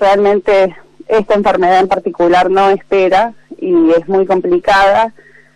realmente esta enfermedad en particular no espera y es muy complicada.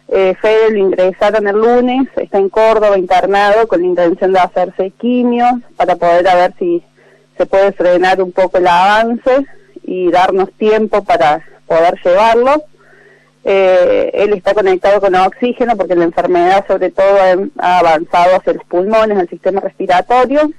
Eh, Fede lo ingresaron el lunes, está en Córdoba internado con la intención de hacerse quimios para poder a ver si se puede frenar un poco el avance y darnos tiempo para poder llevarlo. Eh, él está conectado con oxígeno porque la enfermedad sobre todo ha avanzado hacia los pulmones, el sistema respiratorio.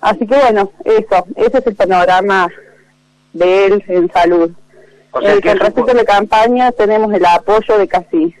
Así que bueno, eso, ese es el panorama de él en salud. O sea, el respecto de la campaña tenemos el apoyo de casi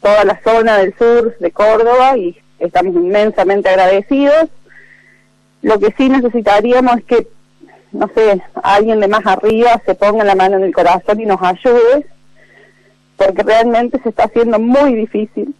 toda la zona del sur de Córdoba y estamos inmensamente agradecidos. Lo que sí necesitaríamos es que, no sé, alguien de más arriba se ponga la mano en el corazón y nos ayude porque realmente se está haciendo muy difícil.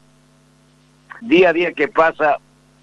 Día a día que pasa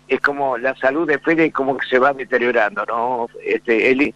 es como la salud de Fede como que se va deteriorando, ¿no, este, Eli?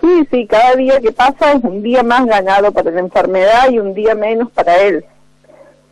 Sí, sí, cada día que pasa es un día más ganado para la enfermedad y un día menos para él.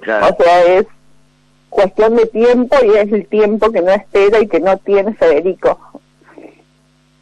Claro. O sea, es cuestión de tiempo y es el tiempo que no espera y que no tiene Federico.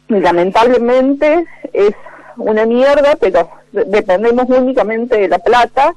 Y lamentablemente es una mierda, pero dependemos únicamente de la plata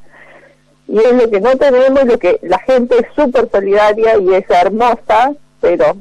y es lo que no tenemos, lo que la gente es súper solidaria y es hermosa, pero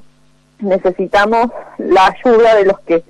necesitamos la ayuda de los que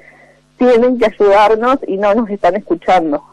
tienen que ayudarnos y no nos están escuchando.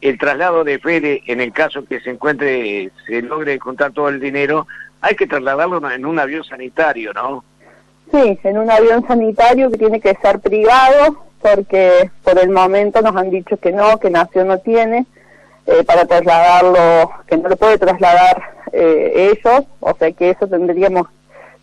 El traslado de Fede, en el caso que se encuentre, se logre contar todo el dinero, hay que trasladarlo en un avión sanitario, ¿no? Sí, en un avión sanitario que tiene que ser privado, porque por el momento nos han dicho que no, que Nación no tiene eh, para trasladarlo, que no lo puede trasladar eh, ellos, o sea que eso tendríamos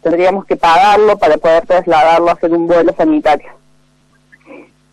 tendríamos que pagarlo para poder trasladarlo a hacer un vuelo sanitario.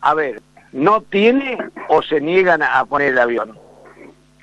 A ver, ¿no tiene o se niegan a poner el avión?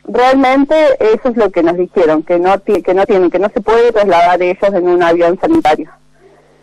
Realmente eso es lo que nos dijeron, que no, que no tienen, que no se puede trasladar ellos en un avión sanitario.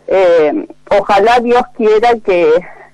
Eh, ojalá Dios quiera que,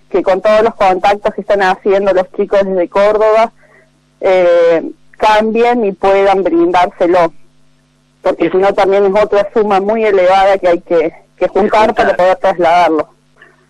que con todos los contactos que están haciendo los chicos desde Córdoba, eh, cambien y puedan brindárselo. Porque si no también es otra suma muy elevada que hay que, que juntar para poder trasladarlo.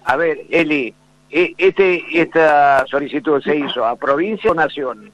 A ver, Eli, e, este, ¿esta solicitud se hizo a provincia o nación?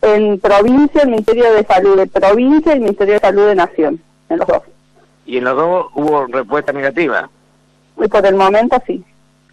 En provincia, el Ministerio de Salud de provincia y el Ministerio de Salud de Nación, en los dos. ¿Y en los dos hubo respuesta negativa? Y por el momento sí.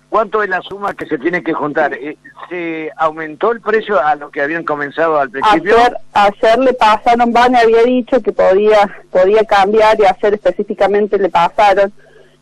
¿Cuánto es la suma que se tiene que juntar? Eh, ¿Se aumentó el precio a lo que habían comenzado al principio? Ayer, ayer le pasaron, Vane había dicho que podía, podía cambiar y ayer específicamente le pasaron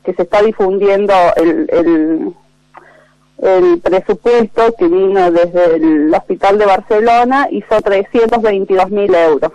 que se está difundiendo el, el, el presupuesto que vino desde el Hospital de Barcelona son 322 mil euros.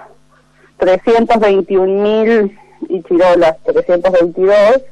321 mil y chirolas, 322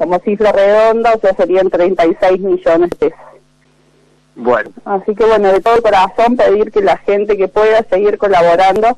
como cifra redonda, o sea, serían 36 millones de pesos. Bueno. Así que bueno, de todo corazón pedir que la gente que pueda seguir colaborando,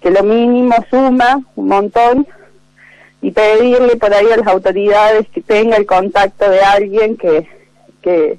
que lo mínimo suma un montón y pedirle por ahí a las autoridades que tenga el contacto de alguien que, que,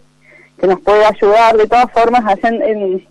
que nos pueda ayudar. De todas formas, allá en,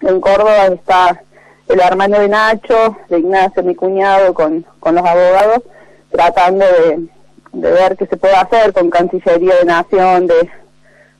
en, Córdoba está el hermano de Nacho, de Ignacio, mi cuñado, con, con los abogados, tratando de, de ver qué se puede hacer con Cancillería de Nación, de,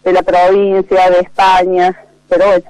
de la provincia, de España, pero bueno,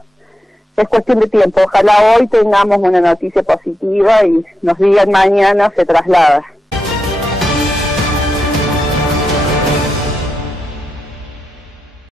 es cuestión de tiempo. Ojalá hoy tengamos una noticia positiva y nos digan mañana se traslada.